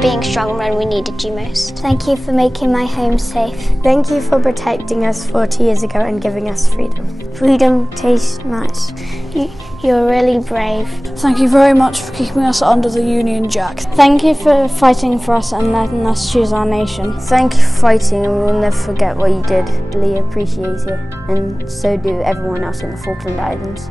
being strong when we needed you most. Thank you for making my home safe. Thank you for protecting us 40 years ago and giving us freedom. Freedom tastes nice. You, you're really brave. Thank you very much for keeping us under the Union Jack. Thank you for fighting for us and letting us choose our nation. Thank you for fighting and we'll never forget what you did. Really appreciate it and so do everyone else in the Falkland Islands.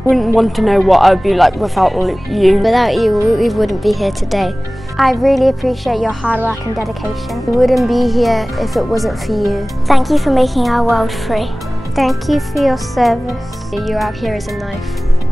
Wouldn't want to know what I would be like without you. Without you, we wouldn't be here today. I really appreciate your hard work and dedication. We wouldn't be here if it wasn't for you. Thank you for making our world free. Thank you for your service. You're our heroes in life.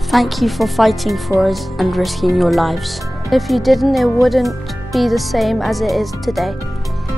Thank you for fighting for us and risking your lives. If you didn't, it wouldn't be the same as it is today.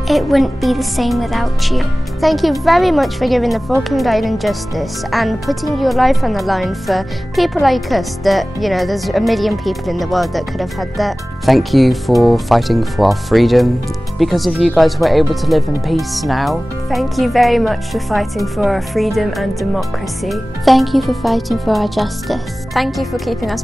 It wouldn't be the same without you. Thank you very much for giving the Falkland Island justice and putting your life on the line for people like us that, you know, there's a million people in the world that could have had that. Thank you for fighting for our freedom. Because of you guys, we're able to live in peace now. Thank you very much for fighting for our freedom and democracy. Thank you for fighting for our justice. Thank you for keeping us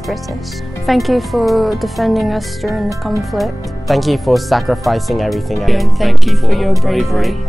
British. Thank you for defending us during the conflict. Thank you for sacrificing everything. And thank you for your bravery.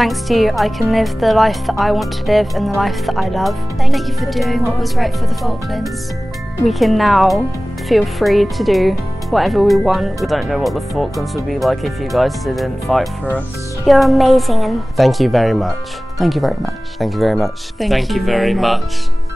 Thanks to you, I can live the life that I want to live and the life that I love. Thank, Thank you for doing what was right for the Falklands. We can now feel free to do whatever we want. We don't know what the Falklands would be like if you guys didn't fight for us. You're amazing and Thank you very much. Thank you very much. Thank you very much. Thank, Thank you very much.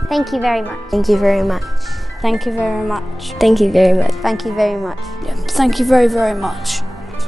Thank you very much. Thank you very much. Thank you very much. Thank you very much. Thank you very much. Yeah, thank you very, very much.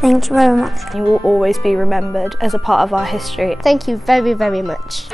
Thank you very much. You will always be remembered as a part of our history. Thank you very, very much.